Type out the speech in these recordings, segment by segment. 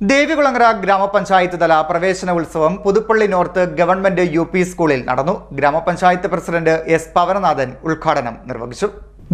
ദേവികുളങ്ങര ഗ്രാമപഞ്ചായത്ത് തല പ്രവേശന ഉത്സവം Puthuppally north government U P സ്കൂളിൽ നടന്നു. ഗ്രാമപഞ്ചായത്ത് പ്രസിഡന്റ് എസ് പവനനാഥൻ ഉദ്ഘാടനം നിർവഹിച്ചു.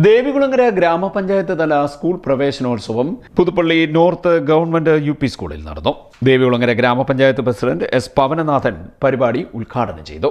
ദേവികുളങ്ങര ഗ്രാമപഞ്ചായത്ത് തല സ്കൂൾ പ്രവേശനോത്സവം Puthuppally north government U P സ്കൂളിൽ നടന്നു. ദേവികുളങ്ങര ഗ്രാമപഞ്ചായത്ത് പ്രസിഡന്റ് എസ് പവനനാഥൻ പരിപാടി ഉദ്ഘാടനം ചെയ്തു.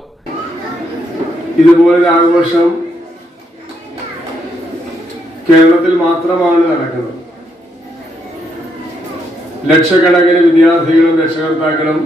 ഇതുപോലൊരു ആഘോഷം കേരളത്തിൽ മാത്രമാണ് നടക്കുന്നത്. ലക്ഷക്കണക്കിന് വിദ്യാർത്ഥികളും രക്ഷകർത്താക്കളും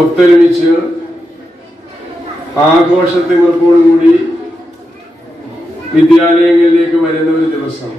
ഒത്തൊരുമിച്ച് ആഘോഷത്തിവർക്കോടുകൂടി വിദ്യാലയങ്ങളിലേക്ക് വരുന്ന ഒരു ദിവസം.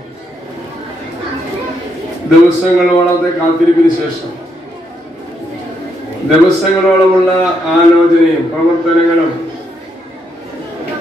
ദിവസങ്ങളോളത്തെ കാത്തിരിപ്പിന് ശേഷം. ദിവസങ്ങളോളമുള്ള ആലോചനയും പ്രവർത്തനങ്ങളും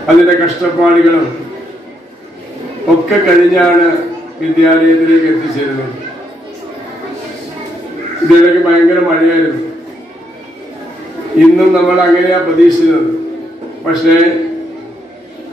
അതിന്റെ കഷ്ടപ്പാടുകളും ഒക്കെ കഴിഞ്ഞാണ് വിദ്യാലയത്തിലേക്ക് എത്തിച്ചേരുന്നത്. ഇതിനിടയ്ക്ക് ഭയങ്കര മഴയായിരുന്നു. ഇന്നും നമ്മൾ അങ്ങനെയാ പ്രതീക്ഷിച്ചത്. പക്ഷേ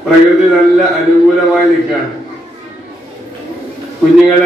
പ്രകൃതി നല്ല അനുകൂലമായി നിൽക്കുകയാണ്. കുഞ്ഞുങ്ങൾ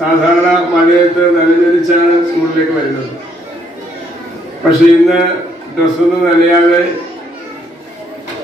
സാധാരണ മഴയത്ത് നനഞ്ഞൊലിച്ചാണ് സ്കൂളിലേക്ക് വരുന്നത്. പക്ഷെ ഇന്ന് ഡ്രസ്സൊന്നും നനയാതെ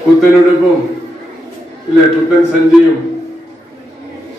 പുത്തനുടുപ്പും ഇല്ലേ പുത്തൻ സഞ്ചിയും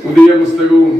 പുതിയ പുസ്തകവും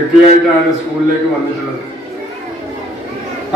ഒക്കെയായിട്ടാണ് സ്കൂളിലേക്ക് വന്നിട്ടുള്ളത്.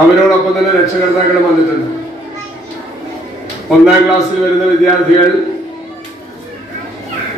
അവരോടൊപ്പം തന്നെ രക്ഷകർത്താക്കൾ വന്നിട്ടുണ്ട്. ഒന്നാം ക്ലാസ്സിൽ വരുന്ന വിദ്യാർത്ഥികൾ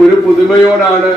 ഒരു പുതുമയോടാണ്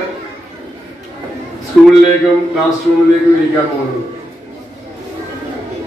സ്കൂളിലേക്കും ക്ലാസ് റൂമിലേക്കും ഇരിക്കാൻ പോകുന്നത്.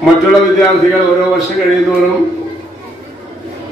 മറ്റുള്ള വിദ്യാർത്ഥികൾ ഓരോ വർഷം കഴിയുന്നവരും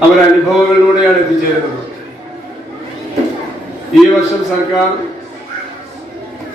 അവരനുഭവങ്ങളിലൂടെയാണ് എത്തിച്ചേരുന്നത്. ഈ വർഷം സർക്കാർ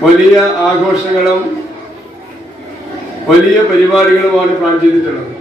വലിയ ആഘോഷങ്ങളും വലിയ പരിപാടികളുമാണ് പ്ലാൻ ചെയ്തിട്ടുള്ളത്.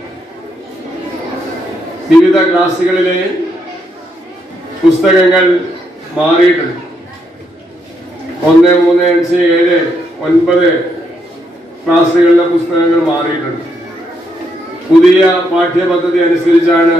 വിവിധ ക്ലാസ്സുകളിലെ പുസ്തകങ്ങൾ മാറിയിട്ടുണ്ട്. ഒന്ന് മൂന്ന് അഞ്ച് ഏഴ് ഒൻപത് ക്ലാസ്സുകളിലെ പുസ്തകങ്ങൾ മാറിയിട്ടുണ്ട്. പുതിയ പാഠ്യപദ്ധതി അനുസരിച്ചാണ്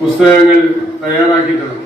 പുസ്തകങ്ങൾ തയ്യാറാക്കിയിട്ടുള്ളത്.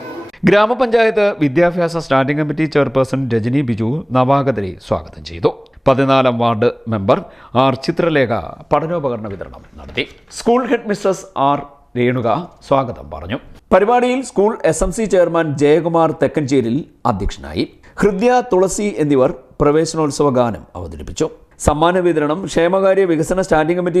ഗ്രാമപഞ്ചായത്ത് വിദ്യാഭ്യാസ standing committee chairperson Rajani Biju നവാഗതരെ സ്വാഗതം ചെയ്തു. പതിനാലാം വാർഡ് മെമ്പർ ആർ ചിത്രലേഖ പഠനോപകരണ വിതരണം നടത്തി. School head Mrs R Renuka സ്വാഗതം പറഞ്ഞു. പരിപാടിയിൽ school S M C chairman Jayakumar Thekkancheril അധ്യക്ഷനായി. ഹൃദയ തുളസി എന്നിവർ പ്രവേശനോത്സവ ഗാനം അവതരിപ്പിച്ചു. സമ്മാന വിതരണം ക്ഷേമകാര്യ വികസന standing committee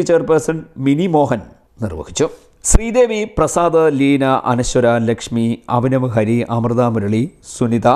chairperson Mini Mohan നിർവഹിച്ചു. ശ്രീദേവി പ്രസാദ് ലീന അനശ്വര ലക്ഷ്മി അഭിനവ് ഹരി അമൃത മുരളി സുനിത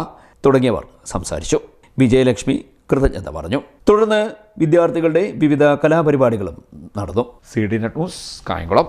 തുടങ്ങിയവർ സംസാരിച്ചു. വിജയലക്ഷ്മി കൃതജ്ഞത പറഞ്ഞു. തുടർന്ന് വിദ്യാർത്ഥികളുടെ വിവിധ കലാപരിപാടികളും നടന്നു. C D net news Kayamkulam.